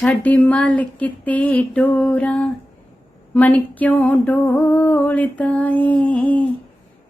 ਛੱਡ ਮਲ ਕਿਤੇ ਡੋਰਾਂ, ਮਨ ਕਿਉਂ ਡੋਲਦਾ ਏ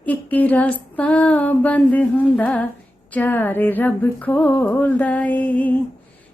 ਇੱਕ ਰਸਤਾ ਬੰਦ ਹੁੰਦਾ, ਚਾਰ ਰੱਬ ਖੋਲਦਾ ਏ।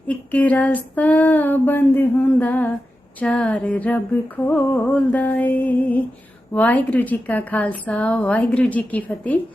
ਇੱਕ ਰਸਤਾ ਬੰਦ ਹੁੰਦਾ, ਚਾਰ ਰੱਬ ਖੋਲਦਾ ਏ। ਵਾਹਿਗੁਰੂ ਜੀ ਕਾ ਖਾਲਸਾ, ਵਾਹਿਗੁਰੂ ਜੀ ਕੀ ਫਤਿਹ।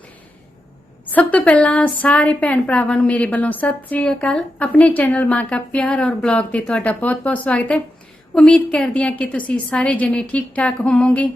ਸਭ ਤੋਂ ਪਹਿਲਾਂ ਸਾਰੇ ਭੈਣ ਭਰਾਵਾਂ ਨੂੰ ਮੇਰੇ ਵੱਲੋਂ ਸਤਿ ਸ੍ਰੀ ਅਕਾਲ। ਆਪਣੇ ਚੈਨਲ ਮਾਂ ਕਾ ਪਿਆਰ ਔਰ ਬਲੌਗ ਤੇ ਤੁਹਾਡਾ ਬਹੁਤ-ਬਹੁਤ ਸਵਾਗਤ ਹੈ। ਉਮੀਦ ਕਰਦੀ ਹਾਂ ਕਿ ਤੁਸੀਂ ਸਾਰੇ ਜਣੇ ਠੀਕ-ਠਾਕ ਹੋਵੋਗੇ।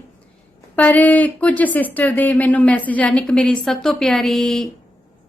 ਪਰ ਕੁਝ ਸਿਸਟਰ ਦੇ ਮੈਨੂੰ ਮੈਸੇਜ ਆਨੇ ਕਿ ਮੇਰੀ ਸਭ ਤੋਂ ਪਿਆਰੀ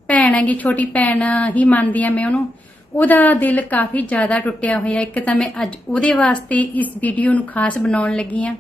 ਭੈਣ ਹੈਗੀ, ਛੋਟੀ ਭੈਣ ਹੀ ਮੰਨਦੀ ਆ ਮੈਂ ਉਹਨੂੰ। ਉਹਦਾ ਦਿਲ ਕਾਫੀ ਜ਼ਿਆਦਾ ਟੁੱਟਿਆ ਹੋਇਆ। ਇੱਕ ਤਾਂ ਮੈਂ ਅੱਜ ਉਹਦੇ ਵਾਸਤੇ ਇਸ ਵੀਡੀਓ ਨੂੰ ਖਾਸ ਬਣਾਉਣ ਲੱਗੀ ਆ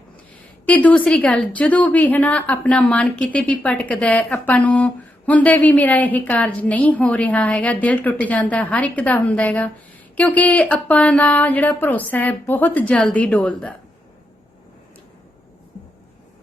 ਤੇ ਦੂਸਰੀ ਗੱਲ, ਜਦੋਂ ਵੀ ਹੈ ਆਪਣਾ ਮਨ ਕਿਤੇ ਵੀ ਭਟਕਦਾ ਹੈ, ਆਪਾਂ ਨੂੰ ਹੁੰਦੇ ਵੀ ਮੇਰਾ ਇਹ ਕਾਰਜ ਨਹੀਂ ਹੋ ਰਿਹਾ ਹੈਗਾ, ਦਿਲ ਟੁੱਟ ਜਾਂਦਾ, ਹਰ ਇੱਕ ਦਾ ਹੁੰਦਾ ਹੈਗਾ, ਕਿਉਂਕਿ ਆਪਾਂ ਦਾ ਜਿਹੜਾ ਭਰੋਸਾ ਹੈ ਬਹੁਤ ਜਲਦੀ ਡੋਲਦਾ।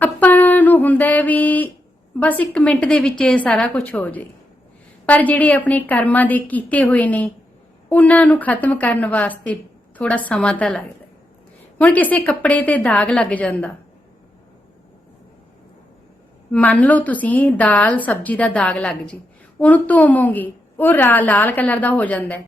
ਆਪਾਂ ਨੂੰ ਹੁੰਦਾ ਹੈ ਵੀ ਬਸ 1 ਮਿੰਟ ਦੇ ਵਿੱਚ ਇਹ ਸਾਰਾ ਕੁਝ ਹੋ ਜੇ ਪਰ ਜਿਹੜੇ ਆਪਣੇ ਕਰਮਾਂ ਦੇ ਕੀਤੇ ਹੋਏ ਨੇ, ਉਹਨਾਂ ਨੂੰ ਖਤਮ ਕਰਨ ਵਾਸਤੇ ਥੋੜਾ ਸਮਾਂ ਤਾਂ ਲੱਗਦਾ ਹੁਣ ਕਿਸੇ ਕੱਪੜੇ ਤੇ ਦਾਗ ਲੱਗ ਜਾਂਦਾ। ਮੰਨ ਲਓ ਤੁਸੀਂ ਦਾਲ, ਸਬਜ਼ੀ ਦਾ ਦਾਗ ਲੱਗ ਜੀ, ਉਹਨੂੰ ਧੋਵੋਗੇ, ਉਹ ਲਾਲ ਕਲਰ ਦਾ ਹੋ ਜਾਂਦਾ ਹੈ।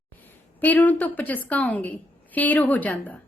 ਫਿਰ ਉਹਨੂੰ ਧੁੱਪ ਚ ਸੁਕਾਓਗੇ, ਫਿਰ ਉਹ ਹੋ ਜਾਂਦਾ।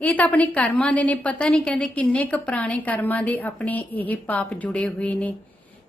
ਇਹ ਤਾਂ ਆਪਣੇ ਕਰਮਾਂ ਦੇ ਨੇ, ਪਤਾ ਨਹੀਂ ਕਹਿੰਦੇ ਕਿੰਨੇ ਕੁ ਪੁਰਾਣੇ ਕਰਮਾਂ ਦੇ ਆਪਣੇ ਇਹ ਪਾਪ ਜੁੜੇ ਹੋਏ ਨੇ,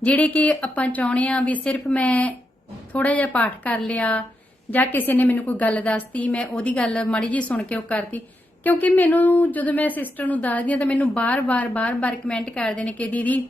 ਜਿਹੜੇ ਕਿ ਆਪਾਂ ਚਾਹੁੰਦੇ ਆ ਵੀ ਸਿਰਫ ਮੈਂ ਥੋੜਾ ਜਿਹਾ ਪਾਠ ਕਰ ਲਿਆ, ਜਾਂ ਕਿਸੇ ਨੇ ਮੈਨੂੰ ਕੋਈ ਗੱਲ ਦੱਸਤੀ, ਮੈਂ ਉਹਦੀ ਗੱਲ ਮਾੜੀ ਜੀ ਸੁਣ ਕੇ ਉਹ ਕਰਤੀ। ਕਿਉਂਕਿ ਮੈਨੂੰ ਜਦੋਂ ਮੈਂ ਸਿਸਟਰ ਨੂੰ ਦੱਸਦੀ ਆ ਤਾਂ ਮੈਨੂੰ ਬਾਰ-ਬਾਰ ਬਾਰ-ਬਾਰ ਕਮੈਂਟ ਕਰਦੇ ਨੇ ਕਿ ਦੀਦੀ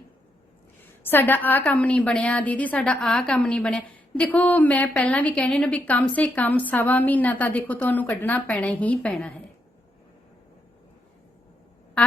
ਸਾਡਾ ਆਹ ਕੰਮ ਨਹੀਂ ਬਣਿਆ, ਦੀਦੀ ਸਾਡਾ ਆਹ ਕੰਮ ਨਹੀਂ ਬਣਿਆ। ਦੇਖੋ, ਮੈਂ ਪਹਿਲਾਂ ਵੀ ਕਹਿੰਦੀ ਨਾ ਵੀ ਕਮ ਸੇ ਕਮ ਸਵਾ ਮਹੀਨਾ ਤਾਂ ਦੇਖੋ ਤੁਹਾਨੂੰ ਕੱਢਣਾ ਪੈਣਾ ਹੀ ਪੈਣਾ ਹੈ।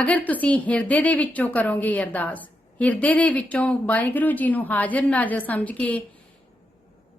ਅਗਰ ਤੁਸੀਂ ਹਿਰਦੇ ਦੇ ਵਿੱਚੋਂ ਕਰੋਗੇ ਅਰਦਾਸ, ਹਿਰਦੇ ਦੇ ਵਿੱਚੋਂ ਵਾਹਿਗੁਰੂ ਜੀ ਨੂੰ ਹਾਜ਼ਰ ਨਾਜ਼ਰ ਸਮਝ ਕੇ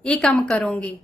ਇਹ ਕੰਮ ਕਰੋਗੇ,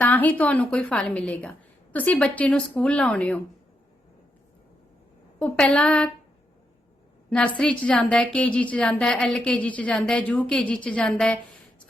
ਤਾਂ ਹੀ ਤੁਹਾਨੂੰ ਕੋਈ ਫਲ ਮਿਲੇਗਾ। ਤੁਸੀਂ ਬੱਚੇ ਨੂੰ ਸਕੂਲ ਲਾਉਣੇ ਹੋ। ਉਹ ਪਹਿਲਾਂ ਨਰਸਰੀ ਚ ਜਾਂਦਾ ਹੈ, ਕੇਜੀ ਚ ਜਾਂਦਾ ਹੈ ਐਲਕੇਜੀ ਚ ਜਾਂਦਾ ਹੈ ਯੂਕੇਜੀ ਚ ਜਾਂਦਾ ਹੈ।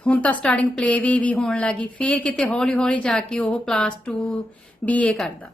ਹੁਣ ਤਾਂ ਸਟਾਰਟਿੰਗ ਪਲੇ ਵੀ ਵੀ ਹੋਣ ਲੱਗੀ। ਫੇਰ ਕਿਤੇ ਹੌਲੀ ਹੌਲੀ ਜਾ ਕੇ ਉਹ ਪਲੱਸ 2 ਬੀਏ ਕਰਦਾ।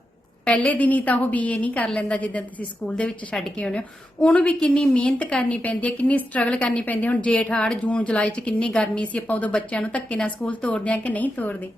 ਪਹਿਲੇ ਦਿਨ ਹੀ ਤਾਂ ਉਹ ਬੀਏ ਨਹੀਂ ਕਰ ਲੈਂਦਾ ਜਿੱਦਾਂ ਤੁਸੀਂ ਸਕੂਲ ਦੇ ਵਿੱਚ ਛੱਡ ਕੇ ਆਉਂਦੇ ਹੋ। ਉਹਨੂੰ ਵੀ ਕਿੰਨੀ ਮਿਹਨਤ ਕਰਨੀ ਪੈਂਦੀ ਹੈ, ਕਿੰਨੀ ਸਟਰਗਲ ਕਰਨੀ ਪੈਂਦੀ ਹੈ। ਹੁਣ ਜੇਠ ਹਾੜ ਜੂਨ, ਜੁਲਾਈ ਚ ਕਿੰਨੀ ਗਰਮੀ ਸੀ, ਆਪਾਂ ਉਦੋਂ ਬੱਚਿਆਂ ਨੂੰ ਧੱਕੇ ਨਾਲ ਸਕੂਲ ਤੋਰਦੇ ਆ ਕਿ ਨਹੀਂ ਤੋਰਦੇ?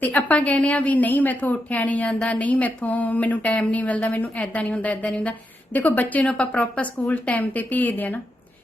ਤੇ ਆਪਾਂ ਕਹਿੰਦੇ ਆ ਵੀ ਨਹੀਂ ਮੈਥੋਂ ਉੱਠਿਆ ਨਹੀਂ ਜਾਂਦਾ, ਨਹੀਂ ਮੈਥੋਂ ਮੈਨੂੰ ਟਾਈਮ ਨਹੀਂ ਮਿਲਦਾ, ਮੈਨੂੰ ਐਦਾਂ ਨਹੀਂ ਹੁੰਦਾ ਐਦਾਂ ਨਹੀਂ ਹੁੰਦਾ। ਦੇਖੋ, ਬੱਚੇ ਨੂੰ ਆਪਾਂ ਪ੍ਰੋਪਰ ਸਕੂਲ ਟਾਈਮ ਤੇ ਭੇਜਦੇ ਆ ਨਾ,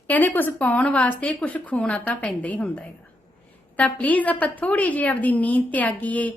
ਕਹਿੰਦੇ ਕੁਝ ਪਾਉਣ ਵਾਸਤੇ ਕੁਝ ਖੋਣਾ ਤਾਂ ਪੈਂਦਾ ਹੀ ਹੁੰਦਾ ਹੈਗਾ। ਤਾਂ ਪਲੀਜ਼ ਆਪਾਂ ਥੋੜੀ ਜਿਹੀ ਆਪਦੀ ਨੀਂਦ ਤਿਆਗੀਏ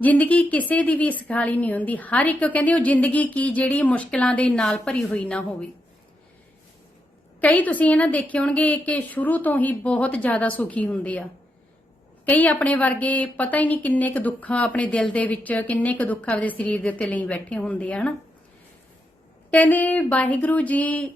ਜ਼ਿੰਦਗੀ ਕਿਸੇ ਦੀ ਵੀ ਸਖਾਲੀ ਨਹੀਂ ਹੁੰਦੀ। ਹਰ ਇੱਕ ਕਹਿੰਦੇ ਉਹ ਜ਼ਿੰਦਗੀ ਕੀ ਜਿਹੜੀ ਮੁਸ਼ਕਲਾਂ ਦੇ ਨਾਲ ਭਰੀ ਹੋਈ ਨਾ ਹੋਵੇ। ਕਈ ਤੁਸੀਂ ਇਹਨਾਂ ਦੇਖੇ ਹੋਣਗੇ ਕਿ ਸ਼ੁਰੂ ਤੋਂ ਹੀ ਬਹੁਤ ਜ਼ਿਆਦਾ ਸੁਖੀ ਹੁੰਦੇ ਆ। ਕਈ ਆਪਣੇ ਵਰਗੇ ਪਤਾ ਹੀ ਨਹੀਂ ਕਿੰਨੇ ਕੁ ਦੁੱਖ ਆਪਣੇ ਦਿਲ ਦੇ ਵਿੱਚ, ਕਿੰਨੇ ਕੁ ਦੁੱਖ ਆਪਦੇ ਸਰੀਰ ਦੇ ਉੱਤੇ ਲਈ ਬੈਠੇ ਹੁੰਦੇ ਆ, ਹਨਾ? ਕਹਿੰਦੇ ਵਾਹਿਗੁਰੂ ਜੀ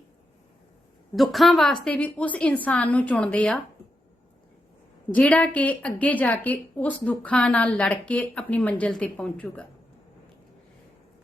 ਦੁੱਖਾਂ ਵਾਸਤੇ ਵੀ ਉਸ ਇਨਸਾਨ ਨੂੰ ਚੁਣਦੇ ਆ, ਜਿਹੜਾ ਕਿ ਅੱਗੇ ਜਾ ਕੇ ਉਸ ਦੁੱਖਾਂ ਨਾਲ ਲੜ ਕੇ ਆਪਣੀ ਮੰਜ਼ਿਲ ਤੇ ਪਹੁੰਚੂਗਾ।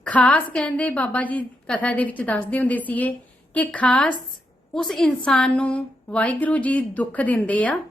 ਖਾਸ ਕਹਿੰਦੇ ਬਾਬਾ ਜੀ ਕਥਾ ਦੇ ਵਿੱਚ ਦੱਸਦੇ ਹੁੰਦੇ ਸੀਗੇ ਕਿ ਖਾਸ ਉਸ ਇਨਸਾਨ ਨੂੰ ਵਾਹਿਗੁਰੂ ਜੀ ਦੁੱਖ ਦਿੰਦੇ ਆ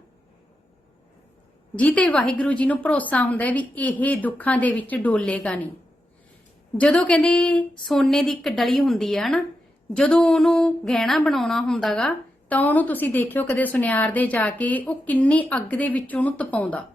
ਜਿੱਤੇ ਵਾਹਿਗੁਰੂ ਜੀ ਨੂੰ ਭਰੋਸਾ ਹੁੰਦਾ ਵੀ ਇਹ ਦੁੱਖਾਂ ਦੇ ਵਿੱਚ ਡੋਲੇਗਾ ਨਹੀਂ। ਜਦੋਂ ਕਹਿੰਦੇ ਸੋਨੇ ਦੀ ਇੱਕ ਡਲੀ ਹੁੰਦੀ ਹੈ ਨਾ, ਜਦੋਂ ਉਹਨੂੰ ਗਹਿਣਾ ਬਣਾਉਣਾ ਹੁੰਦਾਗਾ, ਤਾਂ ਉਹਨੂੰ ਤੁਸੀਂ ਦੇਖਿਓ ਕਦੇ ਸੁਨਿਆਰ ਦੇ ਜਾ ਕੇ ਉਹ ਕਿੰਨੀ ਅੱਗ ਦੇ ਵਿੱਚ ਉਹਨੂੰ ਤਪਾਉਂਦਾ।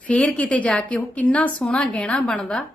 ਫੇਰ ਕਿਤੇ ਜਾ ਕੇ ਉਹ ਕਿੰਨਾ ਸੋਹਣਾ ਗਹਿਣਾ ਬਣਦਾ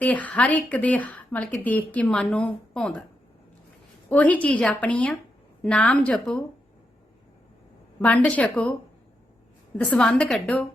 ਤੇ ਹਰ ਇੱਕ ਦੇ ਮਤਲਬ ਕਿ ਦੇਖ ਕੇ ਮਨ ਨੂੰ ਭਾਉਂਦਾ। ਉਹੀ ਚੀਜ਼ ਆਪਣੀ ਆ, ਨਾਮ ਜਪੋ, ਵੰਡ ਛਕੋ ਦਸਵੰਦ ਕੱਢੋ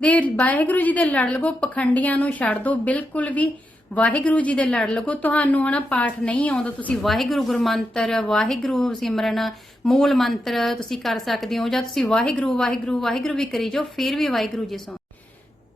ਦੇ ਵਾਹਿਗੁਰੂ ਜੀ ਦੇ ਲੜ ਲਗੋ ਪਖੰਡੀਆਂ ਨੂੰ ਛੱਡ ਦਿਓ ਬਿਲਕੁਲ ਵੀ ਵਾਹਿਗੁਰੂ ਜੀ ਦੇ ਲੜ ਲਗੋ। ਤੁਹਾਨੂੰ ਹਨਾ ਪਾਠ ਨਹੀਂ ਆਉਂਦਾ, ਤੁਸੀਂ ਵਾਹਿਗੁਰੂ ਗੁਰਮੰਤਰ, ਵਾਹਿਗੁਰੂ ਸਿਮਰਨ ਮੂਲ ਮੰਤਰ ਤੁਸੀਂ ਕਰ ਸਕਦੇ ਹੋ, ਜਾਂ ਤੁਸੀਂ ਵਾਹਿਗੁਰੂ ਵਾਹਿਗੁਰੂ ਵਾਹਿਗੁਰੂ ਵੀ ਕਰੀ ਜਾਓ, ਫਿਰ ਵੀ ਵਾਹਿਗੁਰੂ ਜੀ ਸੋ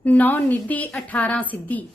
ਨੌ ਨਿਧੀ 18 ਸਿੱਧੀ।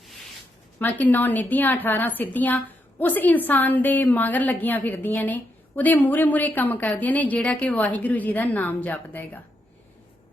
ਮਤਲਬ ਕਿ ਨੌ ਨਿਧੀਆਂ 18 ਸਿੱਧੀਆਂ, ਉਸ ਇਨਸਾਨ ਦੇ ਮਗਰ ਲੱਗੀਆਂ ਫਿਰਦੀਆਂ ਨੇ, ਉਹਦੇ ਮੂਰੇ ਮੂਰੇ ਕੰਮ ਕਰਦੀਆਂ ਨੇ, ਜਿਹੜਾ ਕਿ ਵਾਹਿਗੁਰੂ ਜੀ ਦਾ ਨਾਮ ਜਪਦਾ ਹੈਗਾ।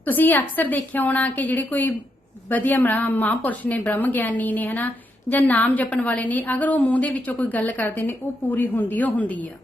ਤੁਸੀਂ ਅਕਸਰ ਦੇਖਿਆ ਹੋਣਾ ਕਿ ਜਿਹੜੇ ਕੋਈ ਵਧੀਆ ਮਹਾਂਪੁਰਸ਼ ਨੇ, ਬ੍ਰਹਮ ਗਿਆਨੀ ਨੇ, ਹਨਾ, ਜਾਂ ਨਾਮ ਜਪਣ ਵਾਲੇ ਨੇ, ਅਗਰ ਉਹ ਮੂੰਹ ਦੇ ਵਿੱਚੋਂ ਕੋਈ ਗੱਲ ਕਰਦੇ ਨੇ, ਉਹ ਪੂਰੀ ਹੁੰਦੀ, ਉਹ ਹੁੰਦੀ ਆ।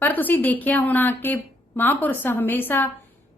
ਪਰ ਤੁਸੀਂ ਦੇਖਿਆ ਹੋਣਾ ਕਿ ਮਹਾਂਪੁਰਸ਼ ਹਮੇਸ਼ਾ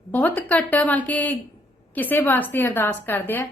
ਬਹੁਤ ਘੱਟ ਮਤਲਬ ਕਿ ਕਿਸੇ ਵਾਸਤੇ ਅਰਦਾਸ ਕਰਦੇ ਆ,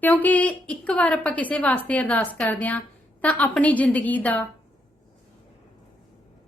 ਕਿਉਂਕਿ ਇੱਕ ਵਾਰ ਆਪਾਂ ਕਿਸੇ ਵਾਸਤੇ ਅਰਦਾਸ ਕਰਦੇ ਆ, ਤਾਂ ਆਪਣੀ ਜ਼ਿੰਦਗੀ ਦਾ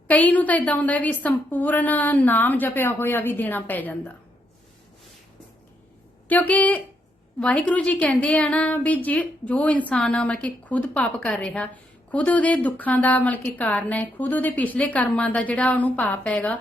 ਕਈ ਨੂੰ ਤਾਂ ਇਦਾਂ ਹੁੰਦਾ ਵੀ ਸੰਪੂਰਨ ਨਾਮ ਜਪਿਆ ਹੋਇਆ ਵੀ ਦੇਣਾ ਪੈ ਜਾਂਦਾ। ਕਿਉਂਕਿ ਵਾਹਿਗੁਰੂ ਜੀ ਕਹਿੰਦੇ ਆ ਨਾ ਵੀ ਜੇ ਜੋ ਇਨਸਾਨ ਆ ਮਤਲਬ ਕਿ ਖੁਦ ਪਾਪ ਕਰ ਰਿਹਾ, ਖੁਦ ਉਹਦੇ ਦੁੱਖਾਂ ਦਾ ਮਤਲਬ ਕਿ ਕਾਰਨ ਹੈ, ਖੁਦ ਉਹਦੇ ਪਿਛਲੇ ਕਰਮਾਂ ਦਾ ਜਿਹੜਾ ਉਹਨੂੰ ਪਾਪ ਹੈਗਾ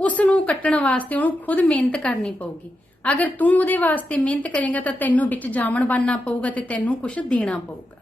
ਉਸ ਨੂੰ ਕੱਟਣ ਵਾਸਤੇ ਉਹਨੂੰ ਖੁਦ ਮਿਹਨਤ ਕਰਨੀ ਪਊਗੀ। ਅਗਰ ਤੂੰ ਉਹਦੇ ਵਾਸਤੇ ਮਿਹਨਤ ਕਰੇਗਾ ਤਾਂ ਤੈਨੂੰ ਵਿੱਚ ਜਾਮਣ ਬਣਨਾ ਪਊਗਾ ਤੇ ਤੈਨੂੰ ਕੁਝ ਦੇਣਾ ਪਊਗਾ।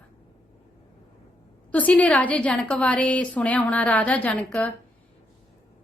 ਤੁਸੀਂ ਨੇ ਰਾਜੇ ਜਨਕ ਬਾਰੇ ਸੁਣਿਆ ਹੋਣਾ, ਰਾਜਾ ਜਨਕ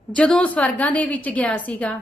ਜਦੋਂ ਸਵਰਗਾਂ ਦੇ ਵਿੱਚ ਗਿਆ ਸੀਗਾ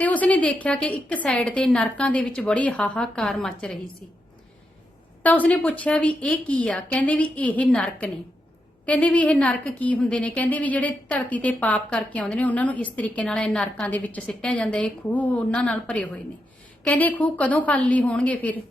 ਤੇ ਉਸਨੇ ਦੇਖਿਆ ਕਿ ਇੱਕ ਸਾਈਡ ਤੇ ਨਰਕਾਂ ਦੇ ਵਿੱਚ ਬੜੀ ਹਾਹਾਕਾਰ ਮਚ ਰਹੀ ਸੀ। ਤਾਂ ਉਸਨੇ ਪੁੱਛਿਆ ਵੀ ਇਹ ਕੀ ਆ? ਕਹਿੰਦੇ ਵੀ ਇਹ ਨਰਕ ਨੇ। ਕਹਿੰਦੇ ਵੀ ਇਹ ਨਰਕ ਕੀ ਹੁੰਦੇ ਨੇ? ਕਹਿੰਦੇ ਵੀ ਜਿਹੜੇ ਧਰਤੀ ਤੇ ਪਾਪ ਕਰਕੇ ਆਉਂਦੇ ਨੇ, ਉਹਨਾਂ ਨੂੰ ਇਸ ਤਰੀਕੇ ਨਾਲ ਇਹ ਨਰਕਾਂ ਦੇ ਵਿੱਚ ਸਿੱਟਿਆ ਜਾਂਦਾ ਇਹ ਖੂਹ ਉਹਨਾਂ ਨਾਲ ਭਰੇ ਹੋਏ ਨੇ। ਕਹਿੰਦੇ ਖੂਹ ਕਦੋਂ ਖਾਲੀ ਹੋਣਗੇ ਫਿਰ?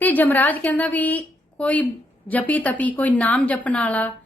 ਤੇ ਜਮਰਾਜ ਕਹਿੰਦਾ ਵੀ ਕੋਈ ਜਪੀ ਤਪੀ, ਕੋਈ ਨਾਮ ਜਪਣ ਵਾਲਾ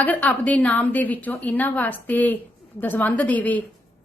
ਅਗਰ ਆਪਦੇ ਨਾਮ ਦੇ ਵਿੱਚੋਂ ਇਹਨਾਂ ਵਾਸਤੇ ਦਸਵੰਦ ਦੇਵੇ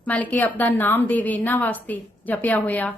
ਮਤਲਬ ਕਿ ਆਪਦਾ ਨਾਮ ਦੇਵੇ ਇਹਨਾਂ ਵਾਸਤੇ ਜਪਿਆ ਹੋਇਆ,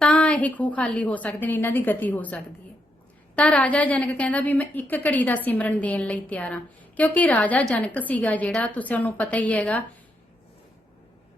ਤਾਂ ਇਹ ਖੂਹ ਖਾਲੀ ਹੋ ਸਕਦੇ ਨੇ, ਇਹਨਾਂ ਦੀ ਗਤੀ ਹੋ ਸਕਦੀ ਹੈ। ਤਾਂ ਰਾਜਾ ਜਨਕ ਕਹਿੰਦਾ ਵੀ ਮੈਂ ਇੱਕ ਘੜੀ ਦਾ ਸਿਮਰਨ ਦੇਣ ਲਈ ਤਿਆਰ ਹਾਂ, ਕਿਉਂਕਿ ਰਾਜਾ ਜਨਕ ਸੀਗਾ ਜਿਹੜਾ, ਤੁਸੀਂ ਨੂੰ ਪਤਾ ਹੀ ਹੈਗਾ,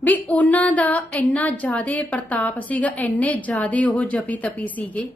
ਵੀ ਉਹਨਾਂ ਦਾ ਇੰਨਾ ਜ਼ਿਆਦਾ ਪ੍ਰਤਾਪ ਸੀਗਾ, ਇੰਨੇ ਜ਼ਿਆਦਾ ਉਹ ਜਪੀ ਤਪੀ ਸੀਗੇ,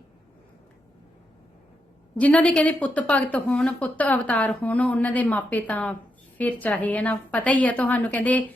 ਜਿਨ੍ਹਾਂ ਦੇ ਕਹਿੰਦੇ ਪੁੱਤ ਭਗਤ ਹੋਣ, ਪੁੱਤ ਅਵਤਾਰ ਹੋਣ, ਉਹਨਾਂ ਦੇ ਮਾਪੇ ਤਾਂ ਫਿਰ ਚਾਹੇ ਹੈ ਨਾ, ਪਤਾ ਹੀ ਹੈ ਤੁਹਾਨੂੰ, ਕਹਿੰਦੇ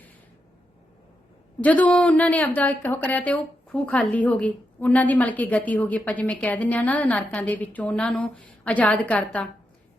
ਜਦੋਂ ਉਹਨਾਂ ਨੇ ਆਪਦਾ ਇੱਕ ਉਹ ਕਰਿਆ ਤੇ ਉਹ ਖੂਹ ਖਾਲੀ ਹੋ ਗਈ, ਉਹਨਾਂ ਦੀ ਮਲਕੀ ਗਤੀ ਹੋ ਗਈ, ਆਪਾਂ ਜਿਵੇਂ ਕਹਿ ਦਿੰਦੇ ਆ ਨਾ ਨਰਕਾਂ ਦੇ ਵਿੱਚੋਂ ਉਹਨਾਂ ਨੂੰ ਆਜ਼ਾਦ ਕਰਤਾ।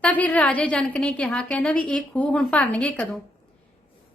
ਤਾਂ ਫਿਰ ਰਾਜੇ ਜਨਕ ਨੇ ਕਿਹਾ, ਕਹਿੰਦਾ ਵੀ ਇਹ ਖੂਹ ਹੁਣ ਭਰਨਗੇ ਕਦੋਂ?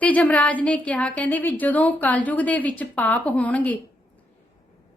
ਤੇ ਜਮਰਾਜ ਨੇ ਕਿਹਾ, ਕਹਿੰਦੇ ਵੀ ਜਦੋਂ ਕਲਯੁਗ ਦੇ ਵਿੱਚ ਪਾਪ ਹੋਣਗੇ,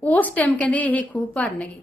ਉਸ ਟਾਈਮ ਕਹਿੰਦੇ ਇਹ ਖੂਹ ਭਰਨਗੇ।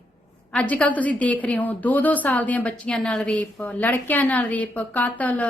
ਅੱਜ ਕੱਲ ਤੁਸੀਂ ਦੇਖ ਰਹੇ ਹੋ 2-2 ਸਾਲ ਦੀਆਂ ਬੱਚੀਆਂ ਨਾਲ ਰੇਪ, ਲੜਕਿਆਂ ਨਾਲ ਰੇਪ, ਕਾਤਲ,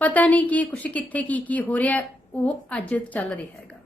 ਪਤਾ ਨਹੀਂ ਕੀ, ਕੁਛ ਕਿੱਥੇ ਕੀ ਕੀ ਹੋ ਰਿਹਾ, ਉਹ ਅੱਜ ਚੱਲ ਰਿਹਾ ਹੈਗਾ।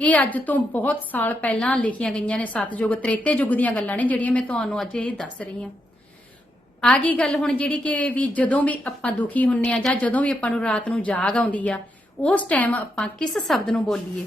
ਇਹ ਅੱਜ ਤੋਂ ਬਹੁਤ ਸਾਲ ਪਹਿਲਾਂ ਲਿਖੀਆਂ ਗਈਆਂ ਨੇ ਸਤਜੁਗ ਤ੍ਰੇਤੇ ਯੁੱਗ ਦੀਆਂ ਗੱਲਾਂ ਨੇ ਜਿਹੜੀਆਂ ਮੈਂ ਤੁਹਾਨੂੰ ਅੱਜ ਇਹ ਦੱਸ ਰਹੀ ਹਾਂ। ਆ ਗਈ ਗੱਲ ਹੁਣ ਜਿਹੜੀ ਕਿ ਵੀ ਜਦੋਂ ਵੀ ਆਪਾਂ ਦੁਖੀ ਹੁੰਨੇ ਆ ਜਾਂ ਜਦੋਂ ਵੀ ਆਪਾਂ ਨੂੰ ਰਾਤ ਨੂੰ ਜਾਗ ਆਉਂਦੀ ਆ, ਉਸ ਟਾਈਮ ਆਪਾਂ ਕਿਸ ਸ਼ਬਦ ਨੂੰ ਬੋਲੀਏ?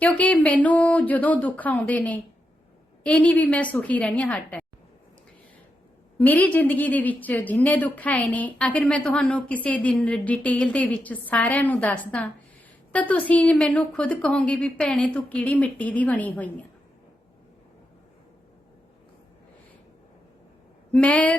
ਕਿਉਂਕਿ ਮੈਨੂੰ ਜਦੋਂ ਦੁੱਖ ਆਉਂਦੇ ਨੇ, ਇਹ ਨਹੀਂ ਵੀ ਮੈਂ ਸੁਖੀ ਰਹਿਣੀ ਹਰ ਟਾਈਮ ਮੇਰੀ ਜ਼ਿੰਦਗੀ ਦੇ ਵਿੱਚ ਜਿੰਨੇ ਦੁੱਖ ਆਏ ਨੇ, ਅਗਰ ਮੈਂ ਤੁਹਾਨੂੰ ਕਿਸੇ ਦਿਨ ਡਿਟੇਲ ਦੇ ਵਿੱਚ ਸਾਰਿਆਂ ਨੂੰ ਦੱਸਦਾ ਤਾਂ ਤੁਸੀਂ ਮੈਨੂੰ ਖੁਦ ਕਹੋਗੇ ਵੀ ਭੈਣੇ ਤੂੰ ਕਿਹੜੀ ਮਿੱਟੀ ਦੀ ਬਣੀ ਹੋਈ ਆ? ਮੈਂ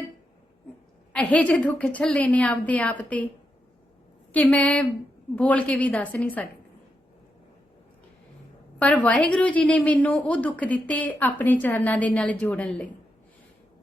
ਇਹੋ ਜਿਹੇ ਦੁੱਖ ਛੱਲੇ ਨੇ ਆਪਦੇ ਆਪ ਤੇ ਕਿ ਮੈਂ ਬੋਲ ਕੇ ਵੀ ਦੱਸ ਨਹੀਂ ਸਕਦੀ। ਪਰ ਵਾਹਿਗੁਰੂ ਜੀ ਨੇ ਮੈਨੂੰ ਉਹ ਦੁੱਖ ਦਿੱਤੇ ਆਪਣੇ ਚਰਨਾਂ ਦੇ ਨਾਲ ਜੋੜਨ ਲਈ।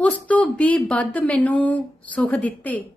ਉਸ ਤੋਂ ਵੀ ਵੱਧ ਮੈਨੂੰ ਸੁਖ ਦਿੱਤੇ।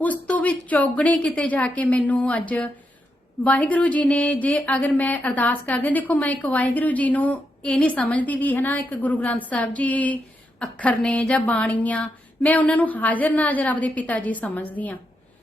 ਉਸ ਤੋਂ ਵੀ ਚੌਗਣੇ ਕਿਤੇ ਜਾ ਕੇ ਮੈਨੂੰ ਅੱਜ ਵਾਹਿਗੁਰੂ ਜੀ ਨੇ, ਜੇ ਅਗਰ ਮੈਂ ਅਰਦਾਸ ਕਰਦੀ ਦੇਖੋ ਮੈਂ ਇੱਕ ਵਾਹਿਗੁਰੂ ਜੀ ਨੂੰ ਇਹ ਨਹੀਂ ਸਮਝਦੀ ਵੀ, ਹਨਾ, ਇੱਕ ਗੁਰੂ ਗ੍ਰੰਥ ਸਾਹਿਬ ਜੀ ਅੱਖਰ ਨੇ ਜਾਂ ਬਾਣੀਆਂ, ਮੈਂ ਉਹਨਾਂ ਨੂੰ ਹਾਜ਼ਰ ਨਾਜ਼ਰ ਆਪਦੇ ਪਿਤਾ ਜੀ ਸਮਝਦੀ ਆ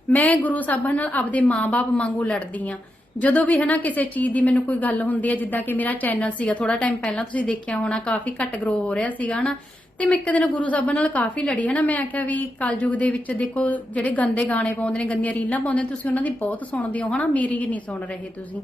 ਮੈਂ ਗੁਰੂ ਸਾਹਿਬਾਨ ਨਾਲ ਆਪਦੇ ਮਾਪੇ ਵਾਂਗੂ ਲੜਦੀ ਆ ਜਦੋਂ ਵੀ, ਹਨਾ, ਕਿਸੇ ਚੀਜ਼ ਦੀ ਮੈਨੂੰ ਕੋਈ ਗੱਲ ਹੁੰਦੀ ਹੈ, ਜਿੱਦਾਂ ਕਿ ਮੇਰਾ ਚੈਨਲ ਸੀਗਾ ਥੋੜਾ ਟਾਈਮ ਪਹਿਲਾਂ ਤੁਸੀਂ ਦੇਖਿਆ ਹੋਣਾ, ਕਾਫੀ ਘੱਟ ਗਰੋ ਹੋ ਰਿਹਾ ਸੀਗਾ, ਹਨਾ। ਤੇ ਮੈਂ ਇੱਕ ਦਿਨ ਗੁਰੂ ਸਾਹਿਬਾਂ ਨਾਲ ਕਾਫੀ ਲੜੀ, ਹਨਾ? ਮੈਂ ਆਖਿਆ ਵੀ ਕਲਯੁਗ ਦੇ ਵਿੱਚ ਦੇਖੋ, ਜਿਹੜੇ ਗੰਦੇ ਗਾਣੇ ਪਾਉਂਦੇ ਨੇ, ਗੰਦੀਆਂ ਰੀਲਾਂ ਪਾਉਂਦੇ ਤੁਸੀਂ ਉਹਨਾਂ ਦੀ ਬਹੁਤ ਸੁਣਦੇ ਹੋ, ਹਨਾ? ਮੇਰੀ ਨਹੀਂ ਸੁਣ ਰਹੇ ਤੁਸੀਂ।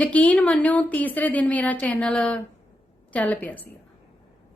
ਯਕੀਨ ਮੰਨਿਓ, ਤੀਸਰੇ ਦਿਨ ਮੇਰਾ ਚੈਨਲ ਚੱਲ ਪਿਆ ਸੀ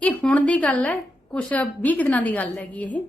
ਇਹ ਹੁਣ ਦੀ ਗੱਲ ਹੈ, ਕੁਛ 20 ਕੁ ਦਿਨਾਂ ਦੀ ਗੱਲ ਹੈਗੀ ਇਹ।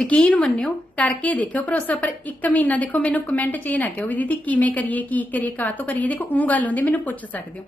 ਯਕੀਨ ਮੰਨਿਓ, ਕਰਕੇ ਦੇਖਿਓ ਭਰੋਸਾ, ਪਰ ਇੱਕ ਮਹੀਨਾ ਦੇਖੋ, ਮੈਨੂੰ ਕਮੈਂਟ 'ਚ ਇਹ ਨਾ ਕਿਹੋ ਵੀ ਦੀਦੀ ਕਿਵੇਂ ਕਰੀਏ, ਕੀ ਕਰੀਏ ਕਾਹ ਤੋਂ ਕਰੀਏ? ਦੇਖੋ ਉਹ ਗੱਲ ਹੁੰਦੀ, ਮੈਨੂੰ ਪੁੱਛ ਸਕਦੇ ਹੋ।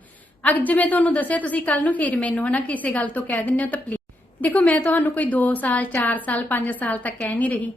ਅੱਜ ਮੈਂ ਤੁਹਾਨੂੰ ਦੱਸਿਆ, ਤੁਸੀਂ ਕੱਲ ਨੂੰ ਫੇਰ ਮੈਨੂੰ ਹਨਾ ਕਿਸੇ ਗੱਲ ਤੋਂ ਕਹਿ ਦਿੰਦੇ ਹੋ ਤਾਂ ਪਲੀਜ਼ ਦੇਖੋ, ਮੈਂ ਤੁਹਾਨੂੰ ਕੋਈ 2 ਸਾਲ 4 ਸਾਲ 5 ਸਾਲ ਤੱਕ ਕਹਿ ਨਹੀਂ ਰਹੀ।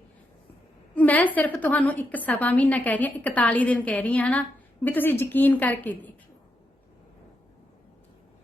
ਮੈਂ ਸਿਰਫ ਤੁਹਾਨੂੰ ਇੱਕ ਸਵਾ ਮਹੀਨਾ ਕਹਿ ਰਹੀ ਹਾਂ 41 ਦਿਨ ਕਹਿ ਰਹੀ ਹਾਂ ਹਨਾ, ਵੀ ਤੁਸੀਂ ਯਕੀਨ ਕਰਕੇ ਦੇਖੋ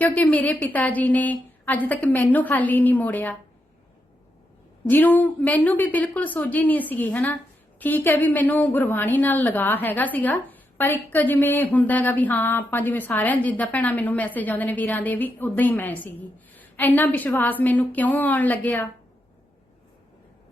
ਕਿਉਂਕਿ ਮੇਰੇ ਪਿਤਾ ਜੀ ਨੇ ਅੱਜ ਤੱਕ ਮੈਨੂੰ ਖਾਲੀ ਨਹੀਂ ਮੋੜਿਆ। ਜਿਹਨੂੰ ਮੈਨੂੰ ਵੀ ਬਿਲਕੁਲ ਸੋਝੀ ਨਹੀਂ ਸੀਗੀ ਹਨਾ, ਠੀਕ ਹੈ ਵੀ ਮੈਨੂੰ ਗੁਰਬਾਣੀ ਨਾਲ ਲਗਾ ਹੈਗਾ ਸੀਗਾ ਪਰ ਇੱਕ ਜਿਵੇਂ ਹੁੰਦਾ ਹੈਗਾ ਵੀ ਹਾਂ, ਆਪਾਂ ਜਿਵੇਂ ਸਾਰਿਆਂ ਜਿੱਦਾਂ ਭੈਣਾਂ ਮੈਨੂੰ ਮੈਸੇਜ ਆਉਂਦੇ ਨੇ ਵੀਰਾਂ ਦੇ ਵੀ ਉਦਾਂ ਹੀ ਮੈਂ ਸੀਗੀ। ਇੰਨਾ ਵਿਸ਼ਵਾਸ ਮੈਨੂੰ ਕਿਉਂ ਆਉਣ ਲੱਗਿਆ?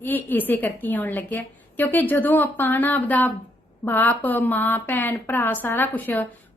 ਇਹ ਇਸੇ ਕਰਕੇ ਆਉਣ ਲੱਗਿਆ। ਕਿਉਂਕਿ ਜਦੋਂ ਆਪਾਂ ਨਾ ਆਪਦਾ ਬਾਪ, ਮਾਂ, ਭੈਣ, ਭਰਾ ਸਾਰਾ ਕੁਝ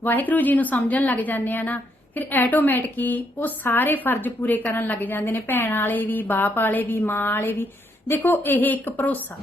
ਵਾਹਿਗੁਰੂ ਜੀ ਨੂੰ ਸਮਝਣ ਲੱਗ ਜਾਂਦੇ ਆ ਨਾ, ਫਿਰ ਆਟੋਮੈਟਿਕ ਹੀ ਉਹ ਸਾਰੇ ਫਰਜ਼ ਪੂਰੇ ਕਰਨ ਲੱਗ ਜਾਂਦੇ ਨੇ। ਭੈਣ ਵਾਲੇ ਵੀ, ਬਾਪ ਵਾਲੇ ਵੀ, ਮਾਂ ਵਾਲੇ ਵੀ। ਦੇਖੋ, ਇਹ ਇੱਕ ਭਰੋਸਾ।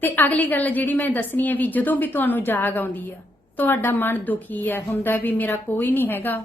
ਤੇ ਅਗਲੀ ਗੱਲ ਜਿਹੜੀ ਮੈਂ ਦੱਸਣੀ ਹੈ ਵੀ ਜਦੋਂ ਵੀ ਤੁਹਾਨੂੰ ਜਾਗ ਆਉਂਦੀ ਆ, ਤੁਹਾਡਾ ਮਨ ਦੁਖੀ ਹੈ, ਹੁੰਦਾ ਵੀ ਮੇਰਾ ਕੋਈ ਨਹੀਂ ਹੈਗਾ।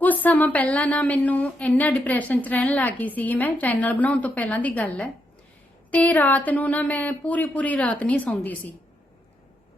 ਕੁਝ ਸਮਾਂ ਪਹਿਲਾਂ ਨਾ ਮੈਨੂੰ ਇੰਨਾ ਡਿਪਰੈਸ਼ਨ ਚ ਰਹਿਣ ਲੱਗ ਗਈ ਸੀ, ਮੈਂ ਚੈਨਲ ਬਣਾਉਣ ਤੋਂ ਪਹਿਲਾਂ ਦੀ ਗੱਲ ਹੈ। ਤੇ ਰਾਤ ਨੂੰ ਨਾ ਮੈਂ ਪੂਰੀ ਪੂਰੀ ਰਾਤ ਨਹੀਂ ਸੌਂਦੀ ਸੀ।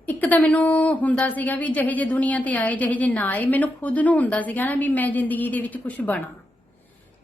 ਇੱਕ ਤਾਂ ਮੈਨੂੰ ਹੁੰਦਾ ਸੀਗਾ ਵੀ ਜਿਹੇ ਜੇ ਦੁਨੀਆ ਤੇ ਆਏ, ਜਿਹੇ ਜੇ ਨਾ ਆਏ, ਮੈਨੂੰ ਖੁਦ ਨੂੰ ਹੁੰਦਾ ਸੀਗਾ ਨਾ ਵੀ ਮੈਂ ਜ਼ਿੰਦਗੀ ਦੇ ਵਿੱਚ ਕੁਝ ਬਣਾ।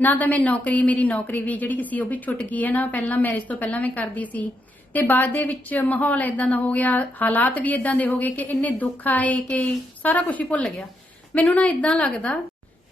ਨਾ ਤਾਂ ਮੈਂ ਨੌਕਰੀ, ਮੇਰੀ ਨੌਕਰੀ ਵੀ ਜਿਹੜੀ ਸੀ ਉਹ ਵੀ ਛੁੱਟ ਗਈ ਹੈ ਨਾ। ਪਹਿਲਾਂ ਮੈਰਿਜ ਤੋਂ ਪਹਿਲਾਂ ਮੈਂ ਕਰਦੀ ਸੀ। ਤੇ ਬਾਅਦ ਦੇ ਵਿੱਚ ਮਾਹੌਲ ਇਦਾਂ ਦਾ ਹੋ ਗਿਆ, ਹਾਲਾਤ ਵੀ ਇਦਾਂ ਦੇ ਹੋ ਗਏ ਕਿ ਇੰਨੇ ਦੁੱਖ ਆਏ ਕਿ ਸਾਰਾ ਕੁਝ ਹੀ ਭੁੱਲ ਗਿਆ। ਮੈਨੂੰ ਨਾ ਇਦਾਂ ਲੱਗਦਾ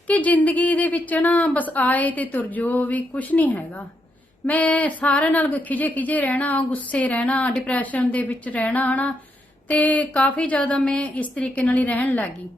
ਕਿ ਜ਼ਿੰਦਗੀ ਦੇ ਵਿੱਚ ਨਾ ਬਸ ਆਏ ਤੇ ਤੁਰ ਜੋ ਵੀ ਕੁਝ ਨਹੀਂ ਹੈਗਾ। ਮੈਂ ਸਾਰਿਆਂ ਨਾਲ ਖਿਜੇ ਖਿਜੇ ਰਹਿਣਾ, ਗੁੱਸੇ ਰਹਿਣਾ ਡਿਪਰੈਸ਼ਨ ਦੇ ਵਿੱਚ ਰਹਿਣਾ, ਹਨਾ। ਤੇ ਕਾਫੀ ਜ਼ਿਆਦਾ ਮੈਂ ਇਸ ਤਰੀਕੇ ਨਾਲ ਹੀ ਰਹਿਣ ਲੱਗੀ।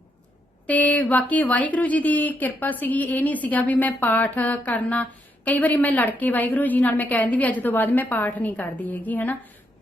ਤੇ ਬਾਕੀ ਵਾਹਿਗੁਰੂ ਜੀ ਦੀ ਕਿਰਪਾ ਸੀਗੀ, ਇਹ ਨਹੀਂ ਸੀਗਾ ਵੀ ਮੈਂ ਪਾਠ ਕਰਨਾ। ਕਈ ਵਾਰੀ ਮੈਂ ਲੜ ਕੇ ਵਾਹਿਗੁਰੂ ਜੀ ਨਾਲ ਮੈਂ ਕਹਿੰਦੀ ਵੀ ਅੱਜ ਤੋਂ ਬਾਅਦ ਮੈਂ ਪਾਠ ਨਹੀਂ ਕਰਦੀ ਹੈਗੀ, ਹਨਾ?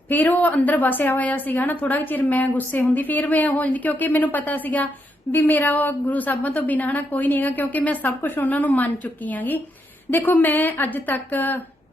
ਫਿਰ ਉਹ ਅੰਦਰ ਵਸਿਆ ਹੋਇਆ ਸੀਗਾ ਨਾ ਥੋੜਾ ਚਿਰ ਮੈਂ ਗੁੱਸੇ ਹੁੰਦੀ, ਫਿਰ ਮੈਂ ਹੋ ਕਿਉਂਕਿ ਮੈਨੂੰ ਪਤਾ ਸੀਗਾ ਵੀ ਮੇਰਾ ਉਹ ਗੁਰੂ ਸਾਹਿਬਾਂ ਤੋਂ ਬਿਨਾਂ, ਹਨਾ, ਕੋਈ ਨਹੀਂ ਹੈਗਾ, ਕਿਉਂਕਿ ਮੈਂ ਸਭ ਕੁਝ ਉਹਨਾਂ ਨੂੰ ਮੰਨ ਚੁੱਕੀ ਆਂਗੀ ਦੇਖੋ, ਮੈਂ ਅੱਜ ਤੱਕ,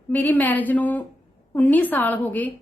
ਮੇਰੀ ਮੈਰਿਜ ਨੂੰ 19 ਸਾਲ ਹੋ ਗਏ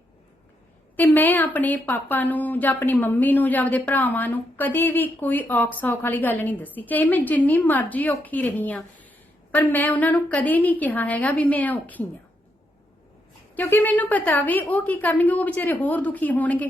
ਤੇ ਮੈਂ ਆਪਣੇ ਪਾਪਾ ਨੂੰ ਜਾਂ ਆਪਣੀ ਮੰਮੀ ਨੂੰ ਜਾਂ ਆਪਦੇ ਭਰਾਵਾਂ ਨੂੰ ਕਦੇ ਵੀ ਕੋਈ ਔਖ ਸੌਖ ਵਾਲੀ ਗੱਲ ਨਹੀਂ ਦੱਸੀ। ਚਾਹੇ ਮੈਂ ਜਿੰਨੀ ਮਰਜ਼ੀ ਔਖੀ ਰਹੀ ਆ, ਪਰ ਮੈਂ ਉਹਨਾਂ ਨੂੰ ਕਦੇ ਨਹੀਂ ਕਿਹਾ ਹੈਗਾ ਵੀ ਮੈਂ ਔਖੀ ਆ। ਕਿਉਂਕਿ ਮੈਨੂੰ ਪਤਾ ਵੀ ਉਹ ਕੀ ਕਰਨਗੇ, ਉਹ ਵਿਚਾਰੇ ਹੋਰ ਦੁਖੀ ਹੋਣਗੇ।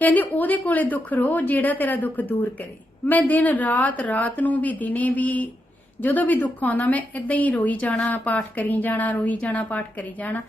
ਕਹਿੰਦੇ, ਉਹਦੇ ਕੋਲੇ ਦੁੱਖ ਰੋ, ਜਿਹੜਾ ਤੇਰਾ ਦੁੱਖ ਦੂਰ ਕਰੇ। ਮੈਂ ਦਿਨ ਰਾਤ ਰਾਤ ਨੂੰ ਵੀ, ਦਿਨੇ ਵੀ, ਜਦੋਂ ਵੀ ਦੁੱਖ ਆਉਂਦਾ, ਮੈਂ ਇਦਾਂ ਹੀ ਰੋਈ ਜਾਣਾ, ਪਾਠ ਕਰੀ ਜਾਣਾ, ਰੋਈ ਜਾਣਾ, ਪਾਠ ਕਰੀ ਜਾਣਾ।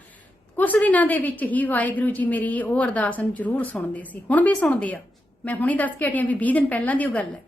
ਕੁਝ ਦਿਨਾਂ ਦੇ ਵਿੱਚ ਹੀ ਵਾਹਿਗੁਰੂ ਜੀ ਮੇਰੀ ਉਹ ਅਰਦਾਸ ਨੂੰ ਜ਼ਰੂਰ ਸੁਣਦੇ ਸੀ। ਹੁਣ ਵੀ ਸੁਣਦੇ ਆ। ਮੈਂ ਹੁਣੀ ਦੱਸ ਕੇ ਹਟਿਆ ਵੀ 20 ਦਿਨ ਪਹਿਲਾਂ ਦੀ ਉਹ ਗੱਲ ਹੈ।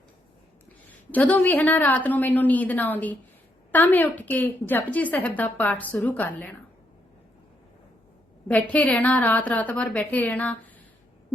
ਜਦੋਂ ਵੀ ਹੈ ਨਾ ਰਾਤ ਨੂੰ ਮੈਨੂੰ ਨੀਂਦ ਨਾ ਆਉਂਦੀ, ਤਾਂ ਮੈਂ ਉੱਠ ਕੇ ਜਪਜੀ ਸਾਹਿਬ ਦਾ ਪਾਠ ਸ਼ੁਰੂ ਕਰ ਲੈਣਾ। ਬੈਠੇ ਰਹਿਣਾ, ਰਾਤ ਰਾਤ ਭਰ ਬੈਠੇ ਰਹਿਣਾ।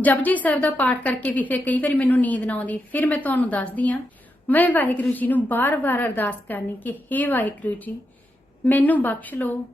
ਜਪਜੀ ਸਾਹਿਬ ਦਾ ਪਾਠ ਕਰਕੇ ਵੀ ਫਿਰ ਕਈ ਵਾਰੀ ਮੈਨੂੰ ਨੀਂਦ ਨਾ ਆਉਂਦੀ। ਫਿਰ ਮੈਂ ਤੁਹਾਨੂੰ ਦੱਸਦੀ ਆ ਮੈਂ ਵਾਹਿਗੁਰੂ ਜੀ ਨੂੰ ਬਾਰ-ਬਾਰ ਅਰਦਾਸ ਕਰਨੀ ਕਿ हे ਵਾਹਿਗੁਰੂ ਜੀ, ਮੈਨੂੰ ਬਖਸ਼ ਲਓ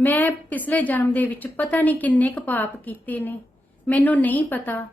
ਮੈਂ ਪਿਛਲੇ ਜਨਮ ਦੇ ਵਿੱਚ ਪਤਾ ਨਹੀਂ ਕਿੰਨੇ ਕੁ ਪਾਪ ਕੀਤੇ ਨੇ। ਮੈਨੂੰ ਨਹੀਂ ਪਤਾ,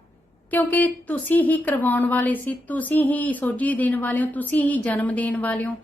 ਕਿਉਂਕਿ ਤੁਸੀਂ ਹੀ ਕਰਵਾਉਣ ਵਾਲੇ ਸੀ, ਤੁਸੀਂ ਹੀ ਸੋਝੀ ਦੇਣ ਵਾਲੇ ਹੋ, ਤੁਸੀਂ ਹੀ ਜਨਮ ਦੇਣ ਵਾਲੇ ਹੋ।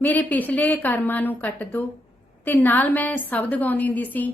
ਮੇਰੇ ਪਿਛਲੇ ਕਰਮਾਂ ਨੂੰ ਕੱਟ ਦਿਓ ਤੇ ਨਾਲ ਮੈਂ ਸ਼ਬਦ ਗਾਉਂਦੀ ਹੁੰਦੀ ਸੀ,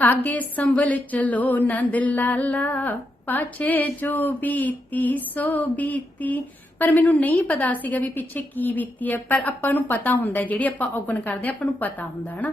ਆਗੇ ਸੰਭਲ ਚਲੋ ਨੰਦ ਲਾਲਾ, ਪਾਛੇ ਜੋ ਬੀਤੀ ਸੋ ਬੀਤੀ ਪਰ ਮੈਨੂੰ ਨਹੀਂ ਪਤਾ ਸੀਗਾ ਵੀ ਪਿੱਛੇ ਕੀ ਬੀਤੀ ਹੈ ਪਰ ਆਪਾਂ ਨੂੰ ਪਤਾ ਹੁੰਦਾ ਜਿਹੜੀ ਆਪਾਂ ਔਗਣ ਕਰਦੇ ਹਾਂ, ਆਪਾਂ ਨੂੰ ਪਤਾ ਹੁੰਦਾ ਹੈ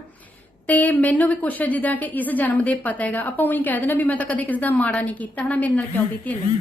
ਤੇ ਮੈਨੂੰ ਵੀ ਕੁਛ ਜਿੱਦਾਂ ਕਿ ਇਸ ਜਨਮ ਦੇ ਪਤਾ ਹੈਗਾ ਆਪਾਂ ਉਹੀ ਕਹਿ ਦੇਣਾ ਵੀ ਮੈਂ ਤਾਂ ਕਦੇ ਕਿਸੇ ਦਾ ਮਾੜਾ ਨਹੀਂ ਕੀਤਾ ਹਨਾ? ਮੇਰੇ ਨਾਲ ਕਿਉਂ ਬੀਤੀ ਨਹੀਂ।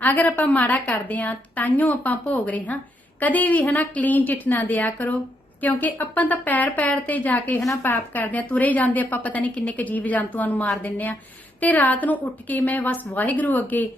ਅਗਰ ਆਪਾਂ ਮਾੜਾ ਕਰਦੇ ਆ ਤਾਈਓ ਆਪਾਂ ਭੋਗ ਰਹੇ ਹਾਂ। ਕਦੇ ਵੀ ਹਨਾ ਕਲੀਨ ਚਿੱਠ ਨਾ ਦਿਆ ਕਰੋ ਕਿਉਂਕਿ ਆਪਾਂ ਤਾਂ ਪੈਰ ਪੈਰ ਤੇ ਜਾ ਕੇ ਹਨਾ ਪਾਪ ਕਰਦੇ ਆ ਤੁਰੇ ਜਾਂਦੇ ਆਪਾਂ ਪਤਾ ਨਹੀਂ ਕਿੰਨੇ ਕੁ ਜੀਵ ਜੰਤੂਆਂ ਨੂੰ ਮਾਰ ਦਿੰਨੇ ਆ ਤੇ ਰਾਤ ਨੂੰ ਉੱਠ ਕੇ ਮੈਂ ਬਸ ਵਾਹਿਗੁਰੂ ਅੱਗੇ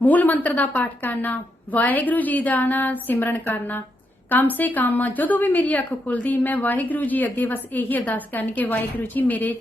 ਮੂਲ ਮੰਤਰ ਦਾ ਪਾਠ ਕਰਨਾ ਵਾਹਿਗੁਰੂ ਜੀ ਦਾ ਨਾ ਸਿਮਰਨ ਕਰਨਾ। ਕਮ ਸੇ ਕਮ ਜਦੋਂ ਵੀ ਮੇਰੀ ਅੱਖ ਖੁੱਲਦੀ, ਮੈਂ ਵਾਹਿਗੁਰੂ ਜੀ ਅੱਗੇ ਬਸ ਇਹੀ ਅਰਦਾਸ ਕਰਨੀ ਕਿ ਵਾਹਿਗੁਰੂ ਜੀ ਮੇਰੇ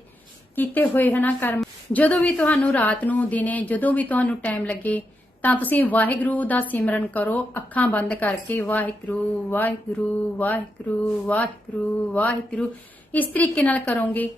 ਕੀਤੇ ਹੋਏ ਹਨਾ ਕਰਮ, ਜਦੋਂ ਵੀ ਤੁਹਾਨੂੰ ਰਾਤ ਨੂੰ, ਦਿਨੇ ਜਦੋਂ ਵੀ ਤੁਹਾਨੂੰ ਟਾਈਮ ਲੱਗੇ, ਤਾਂ ਤੁਸੀਂ ਵਾਹਿਗੁਰੂ ਦਾ ਸਿਮਰਨ ਕਰੋ, ਅੱਖਾਂ ਬੰਦ ਕਰਕੇ ਵਾਹਿਗੁਰੂ ਵਾਹਿਗੁਰੂ ਵਾਹਿਗੁਰੂ ਵਾਹਿਗੁਰੂ ਵਾਹਿਗੁਰੂ, ਇਸ ਤਰੀਕੇ ਨਾਲ ਕਰੋਗੇ।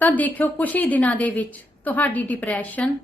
ਤਾਂ ਦੇਖਿਓ ਕੁਝ ਹੀ ਦਿਨਾਂ ਦੇ ਵਿੱਚ ਤੁਹਾਡੀ ਡਿਪਰੈਸ਼ਨ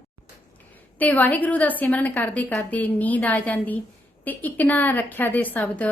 ਤੇ ਵਾਹਿਗੁਰੂ ਦਾ ਸਿਮਰਨ ਕਰਦੇ ਕਰਦੇ ਨੀਂਦ ਆ ਜਾਂਦੀ ਤੇ ਇੱਕ ਨਾ ਰੱਖਿਆ ਦੇ ਸ਼ਬਦ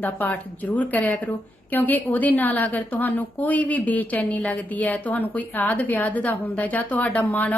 ਦਾ ਪਾਠ ਜ਼ਰੂਰ ਕਰਿਆ ਕਰੋ, ਕਿਉਂਕਿ ਉਹਦੇ ਨਾਲ ਅਗਰ ਤੁਹਾਨੂੰ ਕੋਈ ਵੀ ਬੇਚੈਨੀ ਲੱਗਦੀ ਹੈ, ਤੁਹਾਨੂੰ ਕੋਈ ਆਦ ਵਿਆਦ ਦਾ ਹੁੰਦਾ ਜਾਂ ਤੁਹਾਡਾ ਮਨ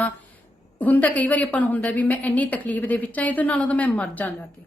ਹੁੰਦਾ, ਕਈ ਵਾਰੀ ਆਪਾਂ ਨੂੰ ਹੁੰਦਾ ਵੀ ਮੈਂ ਇੰਨੀ ਤਕਲੀਫ ਦੇ ਵਿੱਚ ਆ ਇਹਦੇ ਨਾਲੋਂ ਤਾਂ ਮੈਂ ਮਰ ਜਾਂ ਜਾ ਕੇ।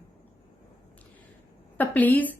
ਤਾਂ ਪਲੀਜ਼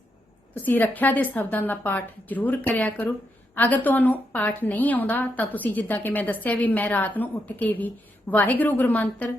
ਤੁਸੀਂ ਰੱਖਿਆ ਦੇ ਸ਼ਬਦਾਂ ਦਾ ਪਾਠ ਜ਼ਰੂਰ ਕਰਿਆ ਕਰੋ। ਅਗਰ ਤੁਹਾਨੂੰ ਪਾਠ ਨਹੀਂ ਆਉਂਦਾ, ਤਾਂ ਤੁਸੀਂ ਜਿੱਦਾਂ ਕਿ ਮੈਂ ਦੱਸਿਆ ਵੀ ਮੈਂ ਰਾਤ ਨੂੰ ਉੱਠ ਕੇ ਵੀ ਵਾਹਿਗੁਰੂ ਗੁਰਮੰਤਰ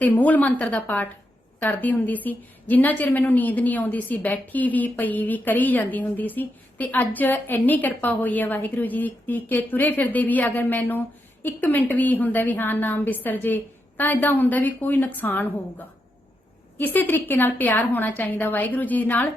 ਤੇ ਮੂਲ ਮੰਤਰ ਦਾ ਪਾਠ ਕਰਦੀ ਹੁੰਦੀ ਸੀ। ਜਿੰਨਾ ਚਿਰ ਮੈਨੂੰ ਨੀਂਦ ਨਹੀਂ ਆਉਂਦੀ ਸੀ, ਬੈਠੀ ਵੀ, ਪਈ ਵੀ, ਕਰੀ ਜਾਂਦੀ ਹੁੰਦੀ ਸੀ। ਤੇ ਅੱਜ ਇੰਨੀ ਕਿਰਪਾ ਹੋਈ ਹੈ ਵਾਹਿਗੁਰੂ ਜੀ ਦੀ ਕਿ ਤੁਰੇ ਫਿਰਦੇ ਵੀ ਅਗਰ ਮੈਨੂੰ 1 ਮਿੰਟ ਵੀ ਹੁੰਦਾ ਵੀ ਹਾਂ, ਨਾਮ ਬਿਸਰ ਜੇ, ਤਾਂ ਇਦਾਂ ਹੁੰਦਾ ਵੀ ਕੋਈ ਨੁਕਸਾਨ ਹੋਊਗਾ। ਇਸੇ ਤਰੀਕੇ ਨਾਲ ਪਿਆਰ ਹੋਣਾ ਚਾਹੀਦਾ ਵਾਹਿਗੁਰੂ ਜੀ ਨਾਲ।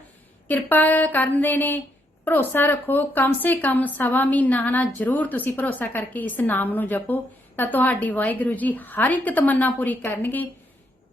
ਕਿਰਪਾ ਕਰਨ ਦੇ ਨੇ, ਭਰੋਸਾ ਰੱਖੋ, ਕਮ ਸੇ ਕਮ ਸਵਾ ਮਹੀਨਾ ਹਨਾ ਜ਼ਰੂਰ ਤੁਸੀਂ ਭਰੋਸਾ ਕਰਕੇ ਇਸ ਨਾਮ ਨੂੰ ਜਪੋ। ਤਾਂ ਤੁਹਾਡੀ ਵਾਹਿਗੁਰੂ ਜੀ ਹਰ ਇੱਕ ਤਮੰਨਾ ਪੂਰੀ ਕਰਨਗੇ।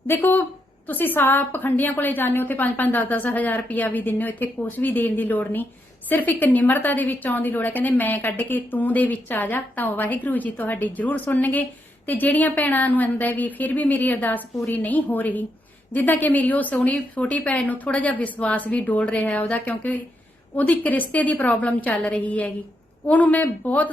ਦੇਖੋ, ਤੁਸੀਂ ਸਾਪ ਪਖੰਡੀਆਂ ਕੋਲੇ ਜਾਂਦੇ ਹੋ, ਉੱਥੇ 5-5 10-10 ਹਜ਼ਾਰ ਰੁਪਇਆ ਵੀ ਦਿੰਦੇ ਹੋ, ਇੱਥੇ ਕੁਛ ਵੀ ਦੇਣ ਦੀ ਲੋੜ ਨਹੀਂ। ਸਿਰਫ ਇੱਕ ਨਿਮਰਤਾ ਦੇ ਵਿੱਚ ਆਉਣ ਦੀ ਲੋੜ ਹੈ। ਕਹਿੰਦੇ ਮੈਂ ਕੱਢ ਕੇ ਤੂੰ ਦੇ ਵਿੱਚ ਆ ਜਾ, ਤਾਂ ਵਾਹਿਗੁਰੂ ਜੀ ਤੁਹਾਡੀ ਜ਼ਰੂਰ ਸੁਣਨਗੇ। ਤੇ ਜਿਹੜੀਆਂ ਭੈਣਾਂ ਨੂੰ ਹੁੰਦਾ ਵੀ ਫਿਰ ਵੀ ਮੇਰੀ ਅਰਦਾਸ ਪੂਰੀ ਨਹੀਂ ਹੋ ਰਹੀ। ਜਿੱਦਾਂ ਕਿ ਮੇਰੀ ਉਹ ਸੋਹਣੀ, ਛੋਟੀ ਭੈਣ ਨੂੰ ਥੋੜਾ ਜਿਹਾ ਵਿਸ਼ਵਾਸ ਵੀ ਡੋਲ ਰਿਹਾ ਹੈ ਉਹਦਾ, ਕਿਉਂਕਿ ਉਹਦੀ ਇੱਕ ਰਿਸ਼ਤੇ ਦੀ ਪ੍ਰੋਬਲਮ ਚੱਲ ਰਹੀ ਹੈਗੀ। ਉਹਨੂੰ ਮੈਂ ਬਹੁਤ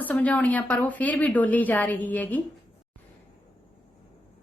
ਸਮਝਾਉਣੀ ਆ, ਪਰ ਉਹ ਫਿਰ ਵੀ ਡੋਲੀ ਜਾ ਰਹੀ ਹੈਗੀ।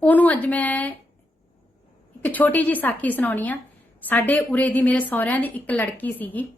ਉਹਨੂੰ ਅੱਜ ਮੈਂ ਇੱਕ ਛੋਟੀ ਜੀ ਸਾਖੀ ਸੁਣਾਉਣੀ ਆ। ਸਾਡੇ ਉਰੇ ਦੀ ਮੇਰੇ ਸਹੁਰਿਆਂ ਦੀ ਇੱਕ ਲੜਕੀ ਸੀਗੀ।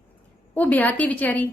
ਉਹ ਵਿਆਹਤੀ ਵਿਚਾਰੀ।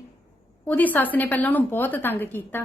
ਉਹਦੀ ਸੱਸ ਨੇ ਪਹਿਲਾਂ ਉਹਨੂੰ ਬਹੁਤ ਤੰਗ ਕੀਤਾ।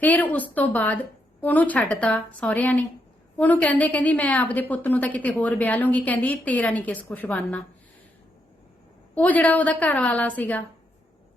ਫਿਰ ਉਸ ਤੋਂ ਬਾਅਦ ਉਹਨੂੰ ਛੱਡਤਾ ਸਹੁਰਿਆਂ ਨੇ। ਉਹਨੂੰ ਕਹਿੰਦੇ, ਕਹਿੰਦੀ, ਮੈਂ ਆਪਦੇ ਪੁੱਤ ਨੂੰ ਤਾਂ ਕਿਤੇ ਹੋਰ ਵਿਆਹ ਲੂੰਗੀ ਕਹਿੰਦੀ, ਤੇਰਾ ਨਹੀਂ ਕਿਸ ਕੁਛ ਬਣਨਾ। ਉਹ ਜਿਹੜਾ ਉਹਦਾ ਘਰ ਵਾਲਾ ਸੀਗਾ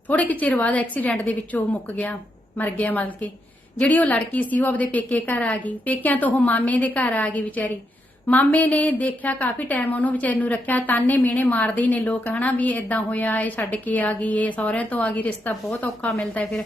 ਥੋੜੇ ਕਿ ਚਿਰ ਬਾਅਦ ਐਕਸੀਡੈਂਟ ਦੇ ਵਿੱਚ ਉਹ ਮੁੱਕ ਗਿਆ, ਮਰ ਗਿਆ ਮਲ ਕੇ ਜਿਹੜੀ ਉਹ ਲੜਕੀ ਸੀ, ਉਹ ਆਪਦੇ ਪੇਕੇ ਘਰ ਆ ਗਈ। ਪੇਕਿਆਂ ਤੋਂ ਉਹ ਮਾਮੇ ਦੇ ਘਰ ਆ ਗਈ ਵਿਚਾਰੀ। ਮਾਮੇ ਨੇ ਦੇਖਿਆ ਕਾਫੀ ਟਾਈਮ ਉਹਨੂੰ ਵਿਚਾਰੀ ਨੂੰ ਰੱਖਿਆ, ਤਾਨੇ ਮੀਣੇ ਮਾਰਦੇ ਹੀ ਨੇ ਲੋਕ, ਹਨਾ ਵੀ ਇਦਾਂ ਹੋਇਆ, ਇਹ ਛੱਡ ਕੇ ਆ ਗਈ, ਇਹ ਸਹੁਰਿਆਂ ਤੋਂ ਆ ਗਈ, ਰਿਸ਼ਤਾ ਬਹੁਤ ਔਖਾ ਮਿਲਦਾ ਹੈ ਫਿਰ।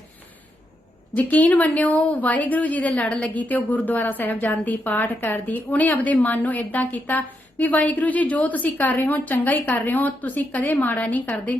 ਯਕੀਨ ਮੰਨਿਓ, ਵਾਹਿਗੁਰੂ ਜੀ ਦੇ ਲੜ ਲੱਗੀ ਤੇ ਉਹ ਗੁਰਦੁਆਰਾ ਸਾਹਿਬ ਜਾਂਦੀ, ਪਾਠ ਕਰਦੀ, ਉਹਨੇ ਆਪਦੇ ਮਨ ਨੂੰ ਇਦਾਂ ਕੀਤਾ ਵੀ ਵਾਹਿਗੁਰੂ ਜੀ, ਜੋ ਤੁਸੀਂ ਕਰ ਰਹੇ ਹੋ, ਚੰਗਾ ਹੀ ਕਰ ਰਹੇ ਹੋ, ਤੁਸੀਂ ਕਦੇ ਮਾੜਾ ਨਹੀਂ ਕਰਦੇ।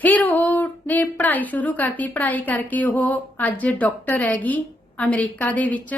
ਫਿਰ ਉਹ ਨੇ ਪੜ੍ਹਾਈ ਸ਼ੁਰੂ ਕਰਤੀ। ਪੜ੍ਹਾਈ ਕਰਕੇ ਉਹ ਅੱਜ ਡਾਕਟਰ ਹੈਗੀ ਅਮਰੀਕਾ ਦੇ ਵਿੱਚ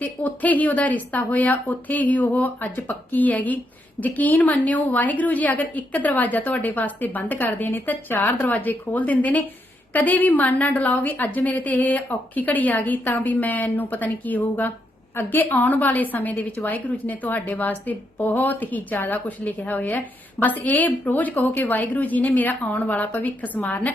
ਤੇ ਉੱਥੇ ਹੀ ਉਹਦਾ ਰਿਸ਼ਤਾ ਹੋਇਆ। ਉੱਥੇ ਹੀ ਉਹ ਅੱਜ ਪੱਕੀ ਹੈਗੀ। ਯਕੀਨ ਮੰਨਿਓ, ਵਾਹਿਗੁਰੂ ਜੀ, ਅਗਰ ਇੱਕ ਦਰਵਾਜ਼ਾ ਤੁਹਾਡੇ ਵਾਸਤੇ ਬੰਦ ਕਰਦੇ ਨੇ ਤਾਂ ਚਾਰ ਦਰਵਾਜ਼ੇ ਖੋਲ ਦਿੰਦੇ ਨੇ। ਕਦੇ ਵੀ ਮਨ ਨਾ ਡਲਾਓ ਵੀ ਅੱਜ ਮੇਰੇ ਤੇ ਇਹ ਔਖੀ ਘੜੀ ਆ ਗਈ ਤਾਂ ਵੀ ਮੈਨੂੰ ਪਤਾ ਨਹੀਂ ਕੀ ਹੋਊਗਾ। ਅੱਗੇ ਆਉਣ ਵਾਲੇ ਸਮੇਂ ਦੇ ਵਿੱਚ ਵਾਹਿਗੁਰੂ ਜੀ ਨੇ ਤੁਹਾਡੇ ਵਾਸਤੇ ਬਹੁਤ ਹੀ ਜ਼ਿਆਦਾ ਕੁਝ ਲਿਖਿਆ ਹੋਇਆ ਹੈ। ਬਸ ਇਹ ਰੋਜ਼ ਕਹੋ ਕਿ ਵਾਹਿਗੁਰੂ ਜੀ ਨੇ ਮੇਰਾ ਆਉਣ ਵਾਲਾ ਭਵਿੱਖ ਸਮਾਰਨਾ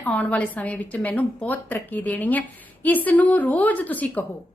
ਆਉਣ ਵਾਲੇ ਸਮੇਂ ਵਿੱਚ ਮੈਨੂੰ ਬਹੁਤ ਤਰੱਕੀ ਦੇਣੀ ਹੈ। ਇਸ ਨੂੰ ਰੋਜ਼ ਤੁਸੀਂ ਕਹੋ।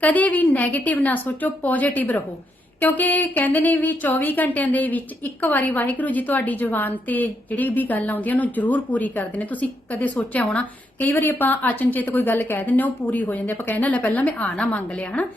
ਕਦੇ ਵੀ 네ਗੇਟਿਵ ਨਾ ਸੋਚੋ ਪੋਜ਼ਿਟਿਵ ਰਹੋ। ਕਿਉਂਕਿ ਕਹਿੰਦੇ ਨੇ ਵੀ 24 ਘੰਟਿਆਂ ਦੇ ਵਿੱਚ ਇੱਕ ਵਾਰੀ ਵਾਹਿਗੁਰੂ ਜੀ ਤੁਹਾਡੀ ਜ਼ੁਬਾਨ ਤੇ ਜਿਹੜੀ ਵੀ ਗੱਲ ਆਉਂਦੀ ਹੈ, ਉਹਨੂੰ ਜ਼ਰੂਰ ਪੂਰੀ ਕਰਦੇ ਨੇ। ਤੁਸੀਂ ਕਦੇ ਸੋਚਿਆ ਹੋਣਾ, ਕਈ ਵਾਰੀ ਆਪਾਂ ਅਚਨਚੇਤ ਕੋਈ ਗੱਲ ਕਹਿ ਦਿੰਨੇ ਉਹ ਪੂਰੀ ਹੋ ਜਾਂਦੀ ਆਪਾਂ ਕਹਿੰਦੇ ਲੈ, ਪਹਿਲਾਂ ਮੈਂ ਆ ਨਾ ਮੰਗ ਲਿਆ, ਹਨਾ?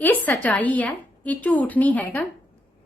ਇਹ ਸਚਾਈ ਹੈ, ਇਹ ਝੂਠ ਨਹੀਂ ਹੈਗਾ।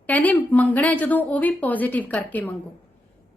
ਕਹਿੰਦੇ ਮੰਗਣਾ ਜਦੋਂ ਉਹ ਵੀ ਪੋਜ਼ਿਟਿਵ ਕਰਕੇ ਮੰਗੋ।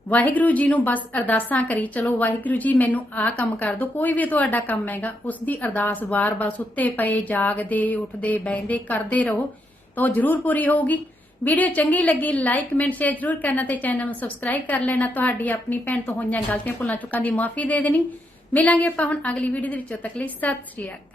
ਵਾਹਿਗੁਰੂ ਜੀ ਨੂੰ ਬਸ ਅਰਦਾਸਾਂ ਕਰੀ, ਚਲੋ ਵਾਹਿਗੁਰੂ ਜੀ ਮੈਨੂੰ ਆਹ ਕੰਮ ਕਰ ਦਿਓ, ਕੋਈ ਵੀ ਤੁਹਾਡਾ ਕੰਮ ਹੈਗਾ ਉਸ ਦੀ ਅਰਦਾਸ ਵਾਰ-ਵਾਰ ਸੁੱਤੇ ਪਏ, ਜਾਗਦੇ, ਉੱਠਦੇ ਬੈਠਦੇ ਕਰਦੇ ਰਹੋ, ਤਾਂ ਉਹ ਜ਼ਰੂਰ ਪੂਰੀ ਹੋਊਗੀ। ਵੀਡੀਓ ਚੰਗੀ ਲੱਗੀ ਲਾਈਕ ਕਮੈਂਟ ਸ਼ੇਅਰ ਜ਼ਰੂਰ ਕਰਨਾ ਤੇ ਚੈਨਲ ਨੂੰ ਸਬਸਕ੍ਰਾਈਬ ਕਰ ਲੈਣਾ। ਤੁਹਾਡੀ ਆਪਣੀ ਭੈਣ ਤੋਂ ਹੋਈਆਂ ਗਲਤੀਆਂ ਭੁੱਲਾਂ ਚੁੱਕਾਂ ਦੀ ਮਾਫੀ ਦੇ ਦੇਣੀ। ਮਿਲਾਂਗੇ ਆਪਾਂ ਹੁਣ ਅਗਲੀ ਵੀਡੀਓ ਦੇ ਵਿੱਚ ਤੱਕ ਲਈ, ਸਤਿ ਸ਼੍ਰੀ ਅਕਾਲ।